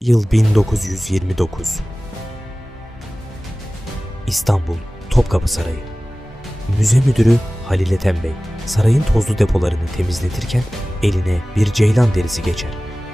Yıl 1929 İstanbul Topkapı Sarayı Müze müdürü Halil Ethem Bey sarayın tozlu depolarını temizletirken eline bir ceylan derisi geçer.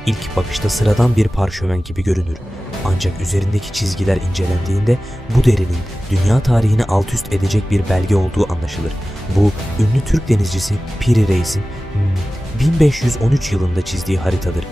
İlk bakışta sıradan bir parşömen gibi görünür. Ancak üzerindeki çizgiler incelendiğinde bu derinin dünya tarihini alt üst edecek bir belge olduğu anlaşılır. Bu ünlü Türk denizcisi Piri Reis'in hmm, 1513 yılında çizdiği haritadır.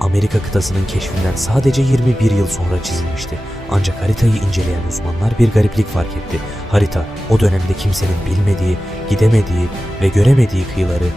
Amerika kıtasının keşfinden sadece 21 yıl sonra çizilmişti. Ancak haritayı inceleyen uzmanlar bir gariplik fark etti. Harita o dönemde kimsenin bilmediği, gidemediği ve göremediği kıyıları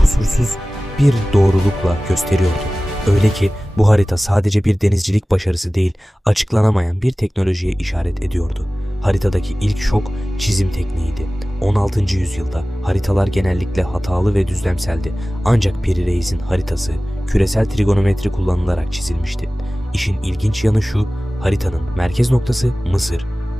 kusursuz bir doğrulukla gösteriyordu. Öyle ki bu harita sadece bir denizcilik başarısı değil, açıklanamayan bir teknolojiye işaret ediyordu. Haritadaki ilk şok çizim tekniğiydi. 16. yüzyılda haritalar genellikle hatalı ve düzlemseldi. Ancak Piri Reis'in haritası küresel trigonometri kullanılarak çizilmişti. İşin ilginç yanı şu, haritanın merkez noktası Mısır.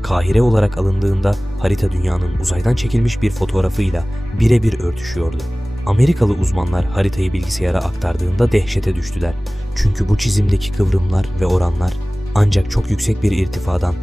Kahire olarak alındığında harita dünyanın uzaydan çekilmiş bir fotoğrafıyla birebir örtüşüyordu. Amerikalı uzmanlar haritayı bilgisayara aktardığında dehşete düştüler. Çünkü bu çizimdeki kıvrımlar ve oranlar ancak çok yüksek bir irtifadan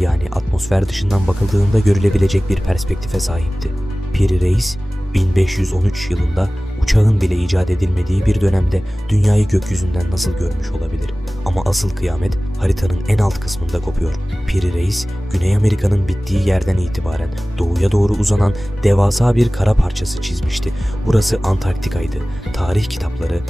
yani atmosfer dışından bakıldığında görülebilecek bir perspektife sahipti. Piri Reis 1513 yılında uçağın bile icat edilmediği bir dönemde dünyayı gökyüzünden nasıl görmüş olabilir? Ama asıl kıyamet haritanın en alt kısmında kopuyor. Piri Reis, Güney Amerika'nın bittiği yerden itibaren doğuya doğru uzanan devasa bir kara parçası çizmişti. Burası Antarktika'ydı. Tarih kitapları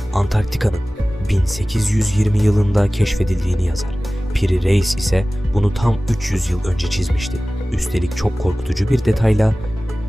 Antarktika'nın 1820 yılında keşfedildiğini yazar. Piri Reis ise bunu tam 300 yıl önce çizmişti. Üstelik çok korkutucu bir detayla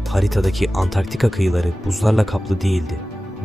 haritadaki Antarktika kıyıları buzlarla kaplı değildi.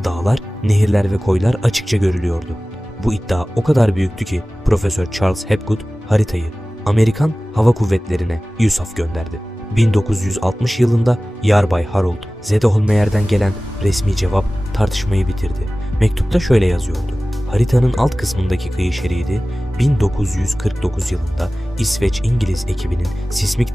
Dağlar, nehirler ve koylar açıkça görülüyordu. Bu iddia o kadar büyüktü ki Profesör Charles Hapgood haritayı Amerikan Hava Kuvvetleri'ne USAF gönderdi. 1960 yılında Yarbay Harold Zedeholmeyer'den gelen resmi cevap tartışmayı bitirdi. Mektupta şöyle yazıyordu. Haritanın alt kısmındaki kıyı şeridi 1949 yılında İsveç İngiliz ekibinin sismik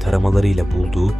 taramalarıyla bulduğu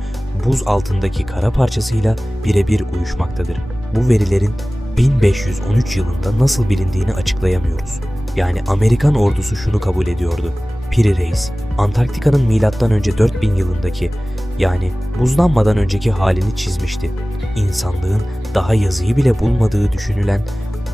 buz altındaki kara parçasıyla birebir uyuşmaktadır. Bu verilerin 1513 yılında nasıl bilindiğini açıklayamıyoruz. Yani Amerikan ordusu şunu kabul ediyordu. Piri Reis, Antarktika'nın önce 4000 yılındaki yani buzlanmadan önceki halini çizmişti. İnsanlığın daha yazıyı bile bulmadığı düşünülen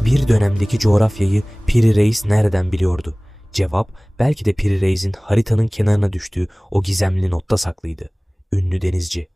bir dönemdeki coğrafyayı Piri Reis nereden biliyordu? Cevap belki de Piri Reis'in haritanın kenarına düştüğü o gizemli notta saklıydı. Ünlü denizci.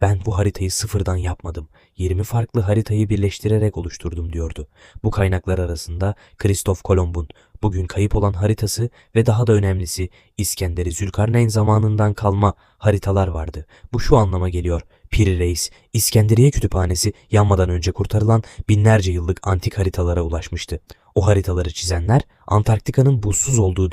Ben bu haritayı sıfırdan yapmadım. 20 farklı haritayı birleştirerek oluşturdum diyordu. Bu kaynaklar arasında Kristof Kolomb'un bugün kayıp olan haritası ve daha da önemlisi İskender'i Zülkarneyn zamanından kalma haritalar vardı. Bu şu anlama geliyor. Piri Reis, İskenderiye Kütüphanesi yanmadan önce kurtarılan binlerce yıllık antik haritalara ulaşmıştı. O haritaları çizenler Antarktika'nın buzsuz olduğu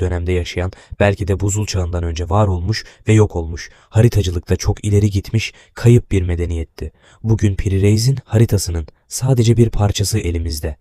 dönemde yaşayan belki de buzul çağından önce var olmuş ve yok olmuş haritacılıkta çok ileri gitmiş kayıp bir medeniyetti. Bugün Piri Reis'in haritasının sadece bir parçası elimizde.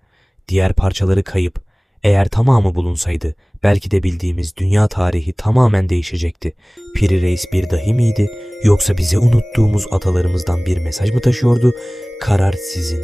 Diğer parçaları kayıp. Eğer tamamı bulunsaydı belki de bildiğimiz dünya tarihi tamamen değişecekti. Piri Reis bir dahi miydi yoksa bize unuttuğumuz atalarımızdan bir mesaj mı taşıyordu? Karar sizin.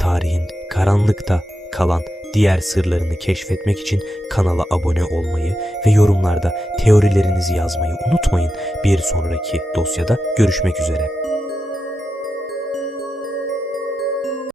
Tarihin karanlıkta kalan diğer sırlarını keşfetmek için kanala abone olmayı ve yorumlarda teorilerinizi yazmayı unutmayın. Bir sonraki dosyada görüşmek üzere.